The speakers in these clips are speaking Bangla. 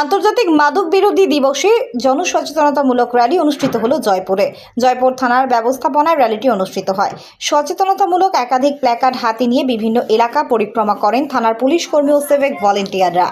আন্তর্জাতিক মাদক বিরোধী দিবসে জনসচেতনতামূলক র্যালি অনুষ্ঠিত হলো জয়পুরে। জয়পুর থানার ব্যবস্থাপনায় র্যালিটি অনুষ্ঠিত হয়। সচেতনতামূলক একাধিক প্ল্যাকার্ড হাতে নিয়ে বিভিন্ন এলাকা পরিক্রমা করেন থানার পুলিশ কর্মী ও সিভিক ভলেন্টিয়াররা।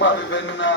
মারবেন না।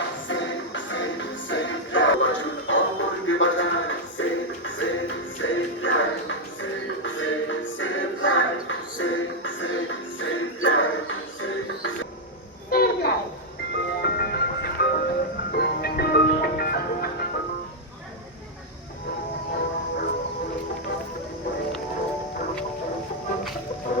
Safe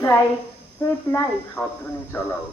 drive. সেফ লাইফ সাবধানে চালাও।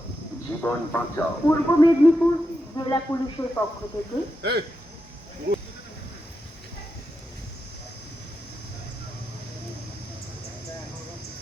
জীবন বাঁচাও। পূর্ব মেদিনীপুর জেলা পুলিশের পক্ষ থেকে।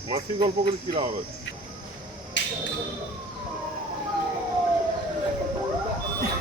মাসির গল্প করে কি লাভ হবে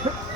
গাড়ি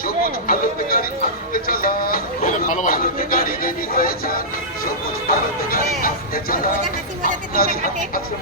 সবুজ আলোতে গাড়ি আস্তে চালান ভালো আলোতে গাড়ি রেডি হয়ে যান সবুজ আলোতে গাড়ি আস্তে চালান আপনার হাতে আছে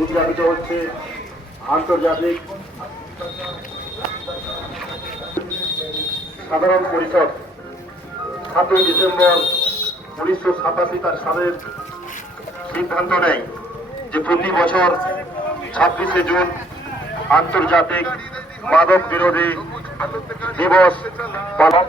উদযাপিত হচ্ছে আন্তর্জাতিক সাধারণ পরিষদ। সাতই ডিসেম্বর উনিশশো সাতাশি তার সালের সিদ্ধান্ত নেয় যে প্রতি বছর ছাব্বিশে জুন আন্তর্জাতিক মাদক বিরোধী দিবস পালন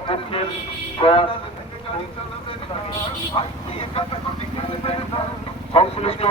সংশ্লিষ্ট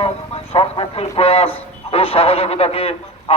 সব পক্ষের প্রয়াস ও সহযোগিতাকে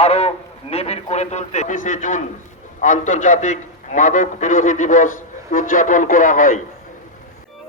আরও নিবিড় করে তুলতে বিশে জুন আন্তর্জাতিক মাদক বিরোধী দিবস উদযাপন করা হয়।